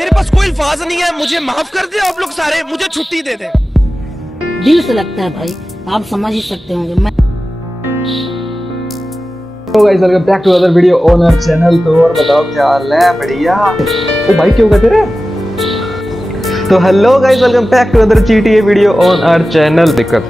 नहीं है मुझे माफ़ कर दे आप लोग सारे मुझे छुट्टी दे दे। दिल से लगता है भाई आप समझ ही सकते होंगे। मैं तो guys welcome back to other video on our channel तो और बताओ क्या हाल है? बढ़िया। ओ भाई क्यों कहते रे तो hello guys welcome back to other GTA video on our channel दिक्कत।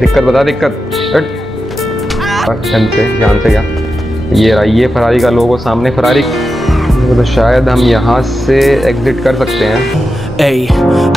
दिक्कत बता दिक्कत। हट। ध्यान से ध्यान से क्या ये रहा ये फरारी का लोगो सामने फरारी। तो, तो शायद हम यहाँ से एग्जिट कर सकते हैं। ऐ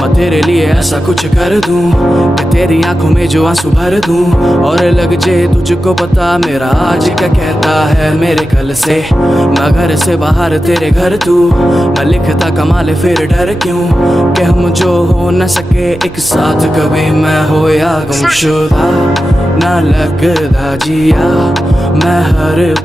मैं तेरे लिए ऐसा कुछ कर दूँ। कि तेरी आँखों में जो आँसू भर दूँ। और लग जे तुझको पता मेरा आज क्या कहता है मेरे कल से। मगर से बाहर तेरे घर तू। मैं लिखता कमाल फिर डर क्यों? कि हम जो हो न सके एक साथ। कभी मैं हो या गुमशुदा ना लगदा जिया। मैं हर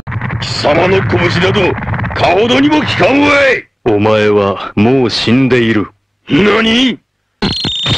सलाम अलैकुम मुझे दो। かほどにも効かんわい。お前はもう死んでいる。何？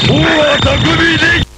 大は匠で